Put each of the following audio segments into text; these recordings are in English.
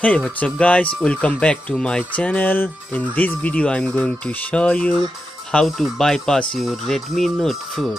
hey what's up guys? Welcome back to my channel. In this video i'm going to show you how to bypass your redmi note 4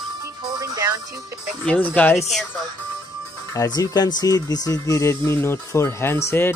yes guys. as you can see this is the redmi note 4 handset.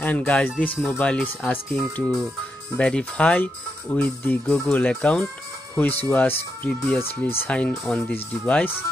And guys this mobile is asking to verify with the google account which was previously signed on this device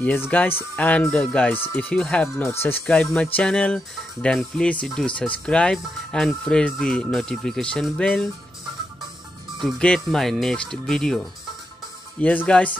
yes guys and uh, guys if you have not subscribed my channel then please do subscribe and press the notification bell to get my next video. Yes guys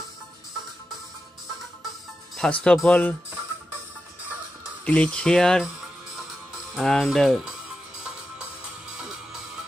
first of all click here and uh,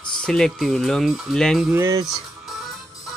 select your language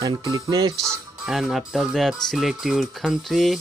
and click next. And after that select your country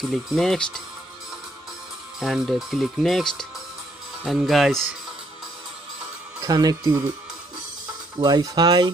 click next. And uh, click next. And guys connect your Wi-Fi.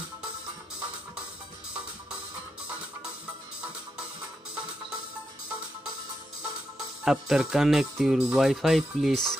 After connect your Wi-Fi please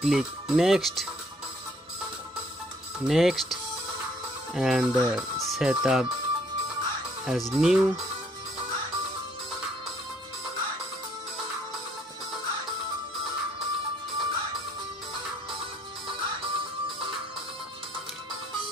click next. Next. And uh, set up as new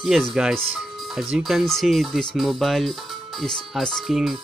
yes guys. As you can see this mobile is asking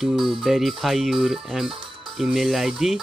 to verify your um, email id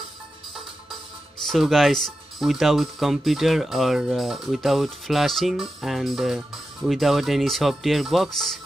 so guys without computer or uh, without flashing and uh, without any software box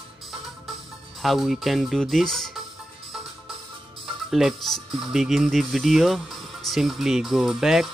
how we can do this? Let's begin the video. Simply go back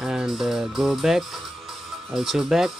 and uh, go back. Also back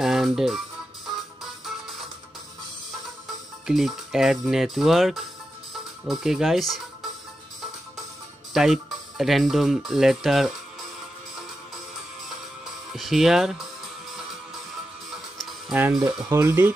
and uh, click add network. Okay guys. Type random letter here and hold it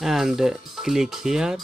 and click here.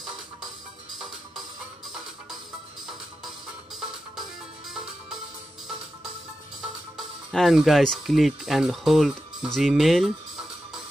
And guys click and hold gmail.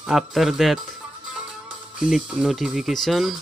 After that click notification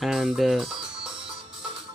and uh,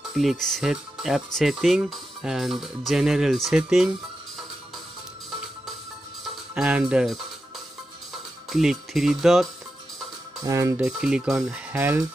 click set app setting and general setting. And uh, click three dot and uh, click on help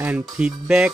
and feedback.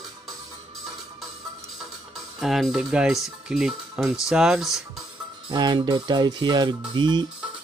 And guys click on search and type here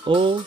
bo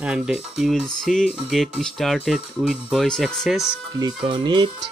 and you will see get started with voice access. Click on it.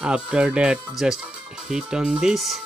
After that just hit on this.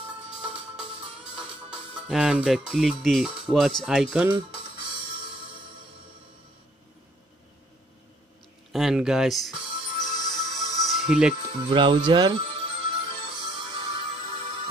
And click the watch icon. And guys select browser.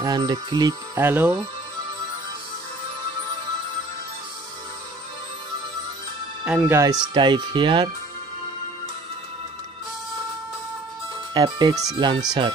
And click allow and guys type here. Apex launcher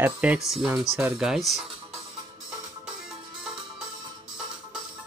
apex launcher guys.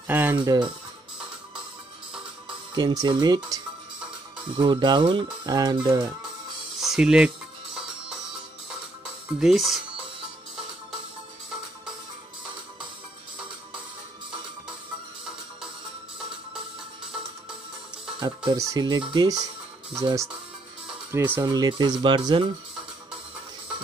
And uh, cancel it go down and uh, select this. After select this just press on latest version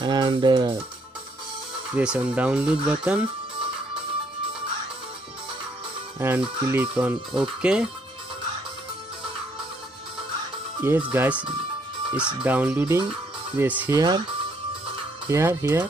and uh, press on download button and click on ok. Yes guys it's downloading this here here here.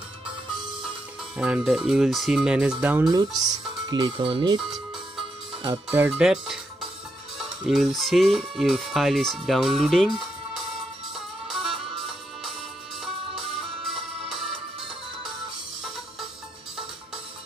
And you will see manage downloads. Click on it. After that you will see your file is downloading.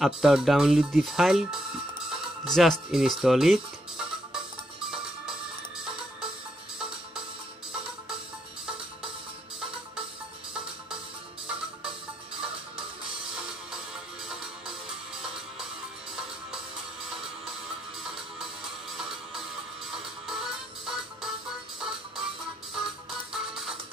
After download the file just install it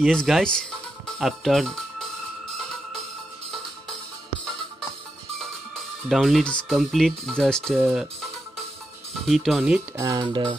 yes guys. After download is complete just uh, hit on it and uh,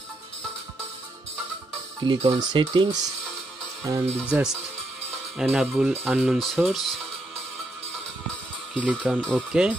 click on settings and just enable unknown source. Click on ok.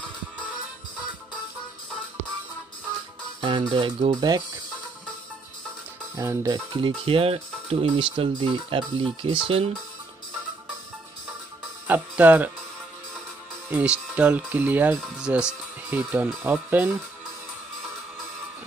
And uh, go back and uh, click here to install the application. After install clear just hit on open.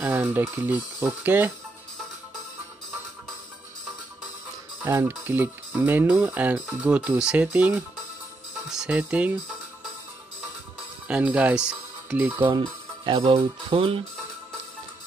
And click ok. And click menu and go to setting. Setting. And guys click on about phone.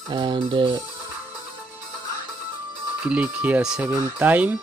And uh, click here seven time.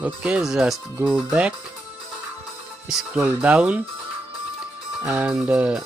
Okay just go back scroll down and uh,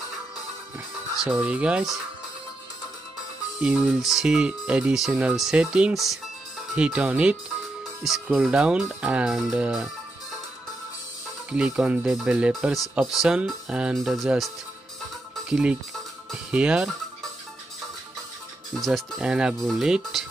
sorry guys you will see additional settings. Hit on it scroll down and uh, click on the developers option and just click here. Just enable it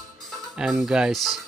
and guys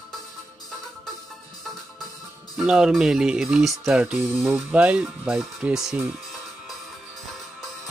normally restart your mobile by pressing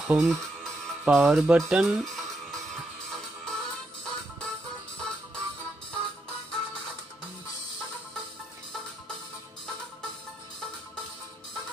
home power button.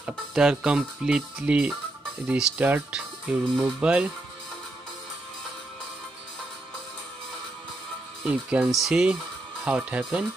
After completely restart your mobile you can see how it happened.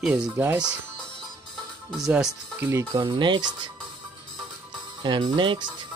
Yes guys. Just click on next and next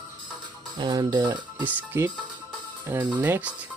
and uh, skip and next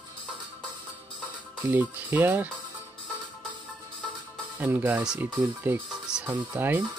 click here. And guys it will take some time.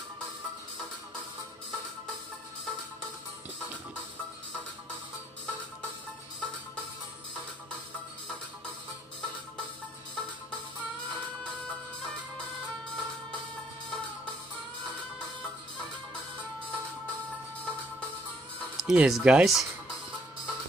Yes guys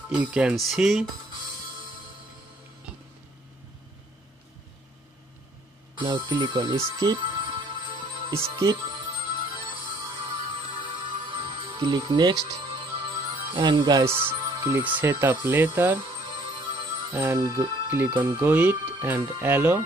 you can see now click on skip skip click next. And guys click setup later. And go, click on go it and allow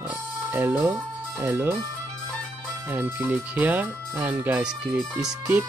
uh, allow allow and click here. And guys click skip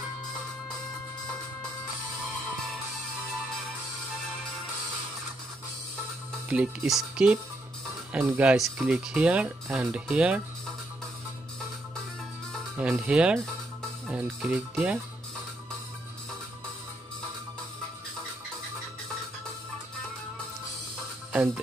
click skip and guys click here and here. And here. And click there. And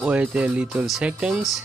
wait a little seconds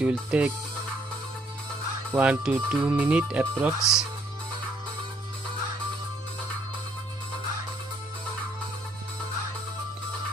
it will take 1 to 2 minute approx.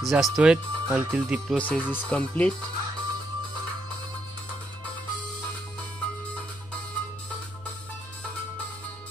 Just wait until the process is complete.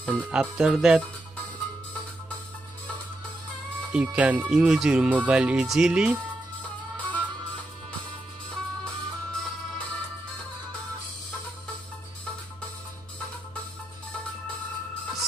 And after that you can use your mobile easily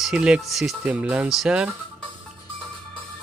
select system launcher.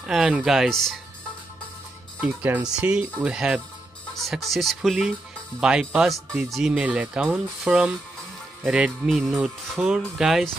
And guys you can see we have successfully bypassed the gmail account from redmi note 4 guys.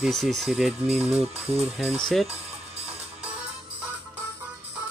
This is redmi note 4 handset.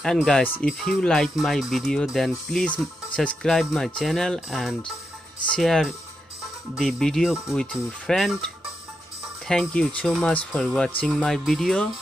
And guys if you like my video then please subscribe my channel and share the video with your friend thank you so much for watching my video